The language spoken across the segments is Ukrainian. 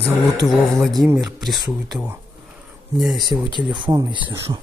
Зовут его Владимир, прессует его. У меня есть его телефон, если что.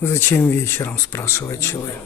Зачем вечером, спрашивает человек.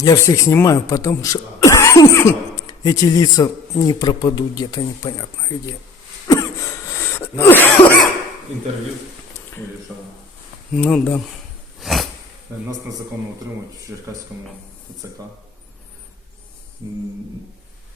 Я всех снимаю, потому что эти лица не пропадут где-то непонятно где. Що? Ну да. Нас незаконно утримують в Черкаському ТЦК.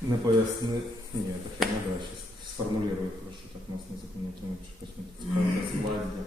Не поясни. Ні, так я не ще сформулюю, що так нас незаконно утримують в Черкаському ТЦК. Без влади.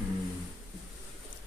М,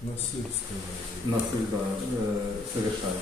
Насильство. Да, е, совершає.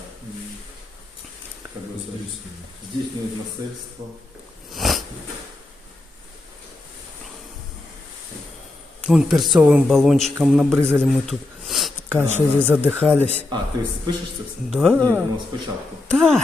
Це здійснюють насильство. Вон перцовым баллончиком набрызали мы тут. Кашляли, задыхались. А, ти пишеш це все? Да. Ні, ну спочатку. Да.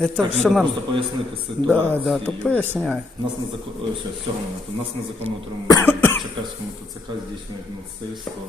Это Так, все треба нам. просто пояснити ситуацію. Да, да, то поясняй. Нас незаконно, о, все, з цього моменту. Нас незаконно утримують в Черкаському ТЦК, здійснюють насильство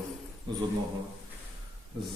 з одного з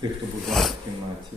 тих, хто був в кімнаті.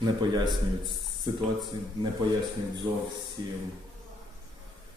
Не пояснюють ситуацію, не пояснюють зовсім,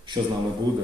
що з нами буде.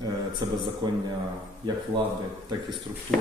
Е, Це беззаконня як влади, так і структур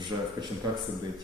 вже в печінках сидить.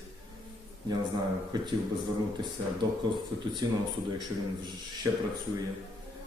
Я не знаю, хотів би звернутися до Конституційного суду, якщо він ще працює,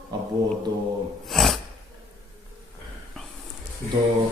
або до, до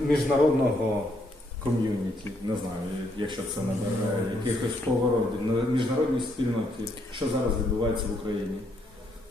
міжнародного ком'юніті, не знаю, якщо це набере якихось поворотів, на міжнародній спільноті, що зараз відбувається в Україні.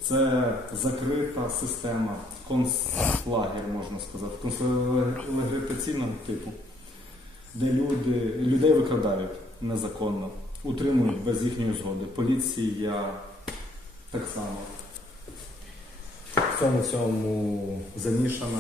Це закрита система, концлагер, можна сказати, концлагеритаційного типу, де люди, людей викрадають незаконно, утримують без їхньої згоди. Поліція так само в цьому всьому замішана.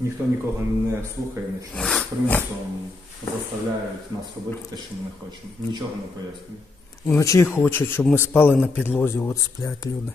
Ніхто нікого не слухає, чує. Примусом заставляють нас робити те, що ми не хочемо. Нічого не пояснюють. Вночі хочуть, щоб ми спали на підлозі, от сплять люди.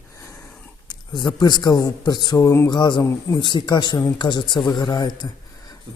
Запирскав перцовим газом, ми всі кашляємо, він каже, це ви граєте.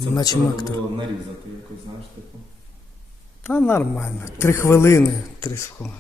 Це Наче треба актор. було нарізати якось, знаєш, типу. Та нормально. Три хвилини, три хвилини.